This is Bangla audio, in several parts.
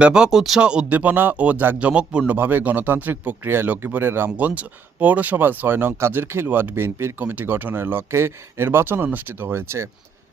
ব্যাপক উৎসাহ, উদ্দীপনা ও জাঁকজমকপূর্ণভাবে গণতান্ত্রিক প্রক্রিয়ায় লক্ষ্মীপুরের রামগঞ্জ পৌরসভা ছয় নং কাজেরখিল ওয়ার্ড বিএনপির কমিটি গঠনের লক্ষ্যে নির্বাচন অনুষ্ঠিত হয়েছে।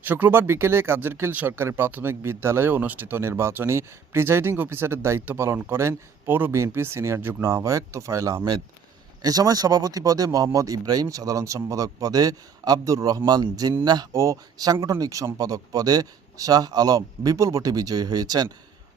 শুক্রবার বিকেলে কাজেরখিল সরকারি প্রাথমিক বিদ্যালয়ে অনুষ্ঠিত নির্বাচনী প্রিজাইডিং অফিসারের দায়িত্ব পালন করেন পৌর বিএনপির সিনিয়র যুগ্ম আহ্বায়ক তোফায়েল আহমেদ। এ সময় সভাপতি পদে মোহাম্মদ ইব্রাহিম, সাধারণ সম্পাদক পদে আব্দুর রহমান জিন্নাহ ও সাংগঠনিক সম্পাদক পদে শাহ আলম বিপুল ভোটে বিজয়ী হয়েছেন।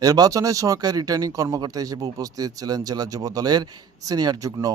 নির্বাচনে সহকারী রিটার্নিং কর্মকর্তা হিসেবে উপস্থিত ছিলেন জেলা যুব দলের সিনিয়র যুগ্ম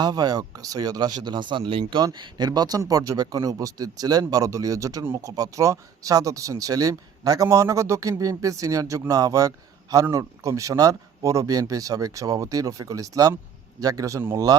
আহ্বায়ক সৈয়দ রাশিদুল হাসান লিঙ্কন। নির্বাচন পর্যবেক্ষণে উপস্থিত ছিলেন বারো দলীয় জোটের মুখপাত্র শাহাদত হোসেন সেলিম, ঢাকা মহানগর দক্ষিণ বিএনপির সিনিয়র যুগ্ম আহ্বায়ক হারুনুর কমিশনার, পৌর বিএনপির সাবেক সভাপতি রফিকুল ইসলাম, জাকির হোসেন মোল্লা,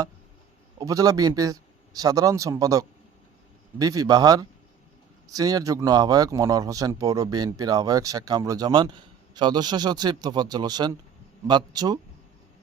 উপজেলা বিএনপির সাধারণ সম্পাদক বিপি বাহার, সিনিয়র যুগ্ম আহ্বায়ক মনোয়ার হোসেন, পৌর বিএনপির আহ্বায়ক শেখ কামরুজ্জামান সদস্য সচিব তোফাজ্জল হোসেন, বাচ্চু,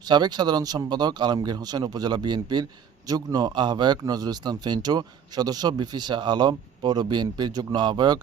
সাবেক সাধারণ সম্পাদক আলমগীর হোসেন, উপজেলা বিএনপির যুগ্ম আহ্বায়ক নজরুল ইসলাম ফেন্টু, সদস্য বিফি শাহ আলম, পৌর বিএনপির যুগ্ম আহ্বায়ক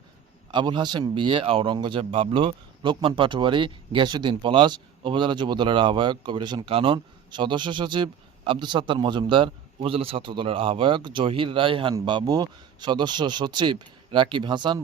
আবুল হাসেম বিয়ে আওরঙ্গজেব বাবলু, লোকমান পাটোয়ারি, গিয়াসুদ্দিন পলাশ, উপজেলা যুবদলের আহ্বায়ক কবির হোসেন কানন, সদস্য সচিব আব্দুল সাত্তার মজুমদার, উপজেলা ছাত্রদলের আহ্বায়ক জহির রায়হান বাবু, সদস্য সচিব রাকিব হাসান,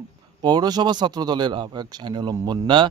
পৌরসভা ছাত্রদলের আহ্বায়ক শাহিনুল মুন্না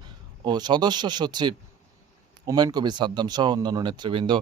ও সদস্য সচিব হুমায়ুন কবি সাদ্দাম সহ অন্যান্য নেতৃবৃন্দ।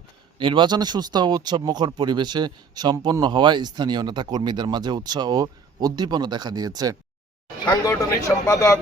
নির্বাচনে সুস্থ ও উৎসব মুখর পরিবেশে সম্পন্ন হওয়ায় স্থানীয় নেতা কর্মীদের মাঝে উৎসাহ ও উদ্দীপনা দেখা দিয়েছে। সাংগঠনিক সম্পাদক,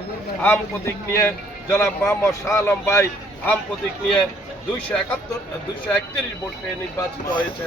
আম প্রতীক নিয়ে জনাব মোহাম্মদ শাহ আলম ভাই, আম প্রতীক নিয়ে দুইশো একাত্তর, দুইশো একত্রিশ ভোট পেয়ে নির্বাচিত হয়েছে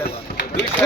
দুইশো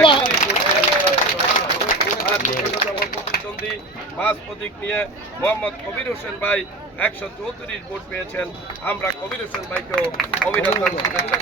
একত্রিশ ভোট প্রতিদ্বন্দ্বী মাস প্রতীক নিয়ে মোহাম্মদ কবির হোসেন ভাই একশো চৌত্রিশ ভোট পেয়েছেন। আমরা কবির হোসেন ভাইকেও অভিনন্দন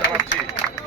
জানাচ্ছি।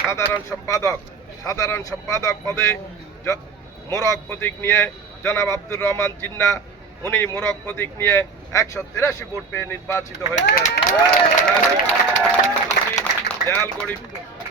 সাধারণ সম্পাদক সাধারণ সম্পাদক পদে মোরগ প্রতীক নিয়ে জনাব আব্দুর রহমান জিন্না, উনি মোরগ প্রতীক নিয়ে একশো তিরাশি ভোট পেয়ে নির্বাচিত হয়েছেন। দেয়ালগড়ি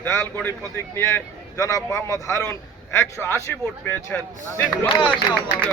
দেয়ালগড়ি প্রতীক নিয়ে জনাব মোহাম্মদ হারুন একশো আশি ভোট পেয়েছেন।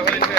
হয়েছে।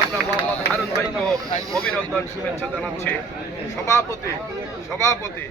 আমরা মোহাম্মদ হারুন ভাইকেও অভিনন্দন, শুভেচ্ছা জানাচ্ছি। সভাপতি সভাপতি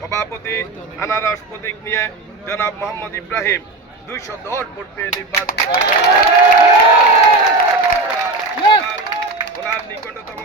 সভাপতি, আনারস প্রতীক নিয়ে জনাব মোহাম্মদ ইব্রাহিম দুইশো দশ ভোট পেয়ে নির্বাচিত হয়েছেন ওনার নিকটতম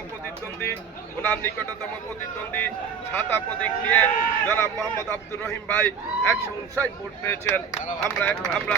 প্রতিদ্বন্দ্বী ওনার নিকটতম প্রতিদ্বন্দ্বী ছাতা প্রতীক নিয়ে জনাব মোহাম্মদ আব্দুর রহিম ভাই একশো উনষাট ভোট পেয়েছেন আমরা আমরা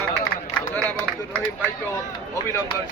জনাব আব্দুর রহিম ভাইকেও অভিনন্দন।